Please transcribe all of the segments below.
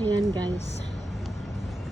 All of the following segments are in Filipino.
Ayan guys.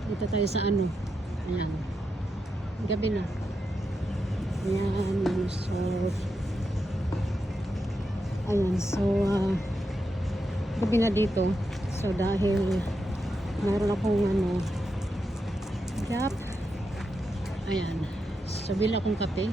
Dito tayo sa ano. Ayan. Gabi na. Ayan. So, ayan. So, ah, gabi na dito. So, dahil mayroon akong ano, job. Ayan. So, bili akong kape.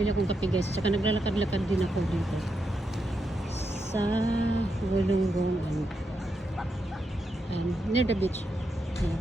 Bili akong kape guys. Tsaka naglalakad-lakad din ako dito. Sa Wollongong ano, and near the beach. Ayan.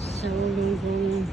Sa Wollongong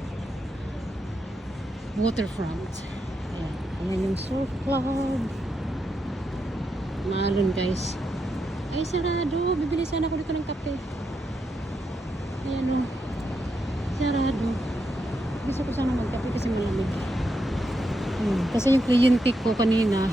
waterfront. Ayan. Ayan yung surf club. Maalon guys. Ay, sarado. Bibili sana ako dito ng kape. Ayan o. Sarado. Gusto ko sana magkape kasi malamig. Hmm. Kasi yung kliyente ko kanina,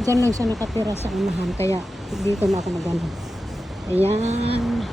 dyan lang siya nakatira sa unahan. Kaya dito na ako nagano. Ayan.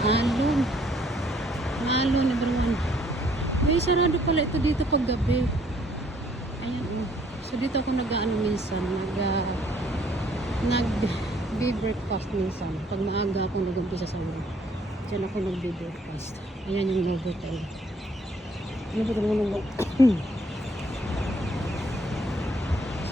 Maalon. Maalon, number one. May sarado pala ito dito pag gabi. Ayan o. So dito ako nag-ano minsan. Nag, ah, nag breakfast minsan. Pag maaga akong nag-umpisa sa work. Diyan ako nag-breakfast. Ayan yung logo tayo. Ano ba ito logo?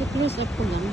so close up ko lang.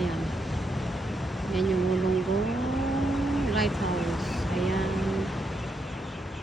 Ayan. Ayan yung logo. Lighthouse. Ayan.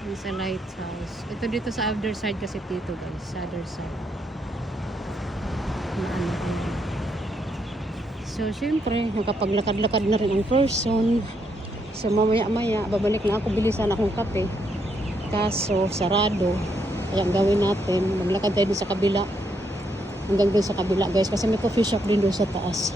Yung sa lighthouse. Ito dito sa other side kasi dito guys. Sa other side. Ano. So, syempre, nakapaglakad-lakad na rin ang person. So, mamaya-maya, babalik na ako, bilisan akong kape. Kaso, sarado. Kaya ang gawin natin, maglakad tayo sa kabila. Hanggang dun sa kabila, guys. Kasi may coffee shop din dun sa taas.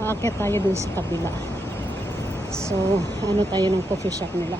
Aakyat tayo dun sa kabila. So, ano tayo ng coffee shop nila.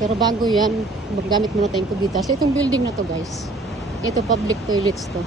Pero bago yan, maggamit muna tayong kubita. So, itong building na to, guys. Ito, public toilets to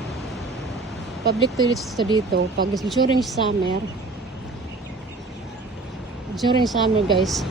public toilets to dito pag during summer during summer guys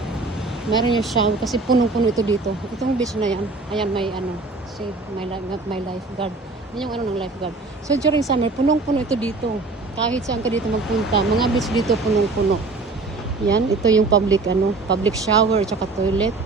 meron yung shower kasi punong-puno ito dito itong beach na yan ayan may ano see may, li- may lifeguard yan yung ano ng lifeguard so during summer punong-puno ito dito kahit saan ka dito magpunta mga beach dito punong-puno. Yan ito yung public ano public shower at toilet.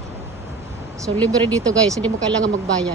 So libre dito guys. Hindi mo kailangan magbayad.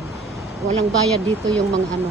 Walang bayad dito yung mga ano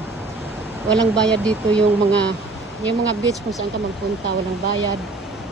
walang bayad dito yung mga yung mga beach kung saan ka magpunta. Walang bayad.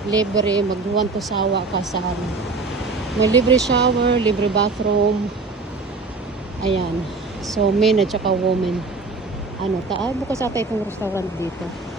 Libre magduwan to sawa ka sa ano. may libre shower libre bathroom. Ayan. So men at saka women. Ano ta ah, bukas ata itong restaurant dito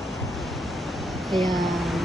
ayan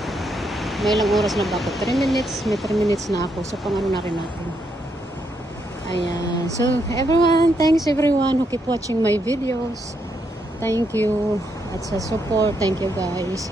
may ilang oras na ba ako 3 minutes may 3 minutes na ako so pang ano na rin natin ayan so everyone thanks everyone who keep watching my videos Thank you at sa support. Thank you guys.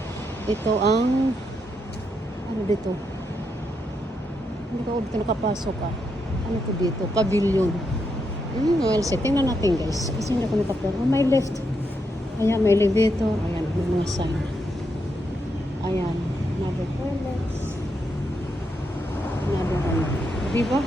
Ito ang ano dito? Hindi ko dito nakapasok ah. Ano to dito? Pavilion. Hmm, well, set. Tingnan natin guys. Kasi hindi ako nakapero. Oh, may left. Ayan, may elevator. Ayan, may mga sign. Ayan. Another toilets. Another one. Diba?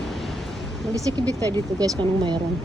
Mag-isikibik tayo dito guys kung anong mayroon.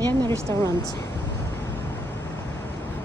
Ayan, may restaurant.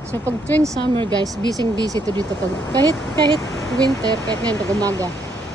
So pag tuwing summer guys, busy busy to dito pag kahit kahit winter, kahit ngayon pag umaga.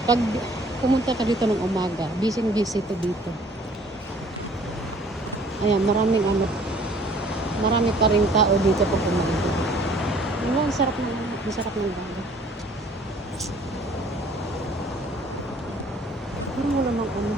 Pag pumunta ka dito ng umaga, busy busy to dito. Ayan, maraming ano, marami pa ring tao dito pag umaga. Ang sarap ng ang sarap ng baga. Pero wala mang ano.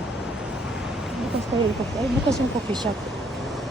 Bukas tayo yung coffee. Ay, bukas yung coffee shop.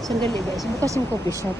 Sandali guys, bukas yung coffee shop.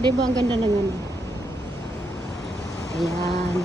Di ba ang ganda ng ano? Ayan.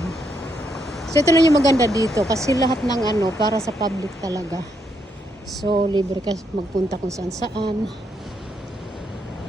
So ito lang yung maganda dito kasi lahat ng ano para sa public talaga. So libre ka magpunta kung saan saan.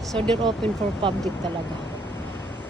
So they're open for public talaga.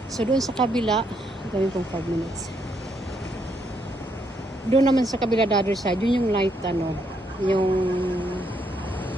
So doon sa kabila, gawin kong 5 minutes. Doon naman sa kabila the other side, yun yung light ano, yung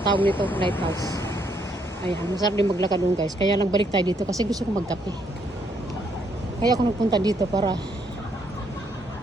tawag nito lighthouse. Ayan, masarap din maglakad doon guys. Kaya lang balik tayo dito kasi gusto ko magkape. Kaya ako nagpunta dito para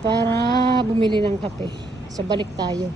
para bumili ng kape. So balik tayo.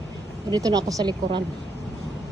Dito na ako sa likuran.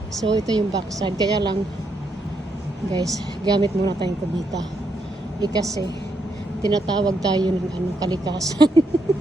So ito yung backside. Kaya lang guys, gamit muna tayong kubita. Eh kasi tinatawag tayo ng ano, kalikasan.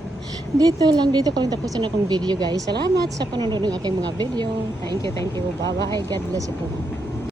dito lang, dito ko lang tapusin akong video guys. Salamat sa panonood ng aking mga video. Thank you, thank you. Bye-bye. God bless you po.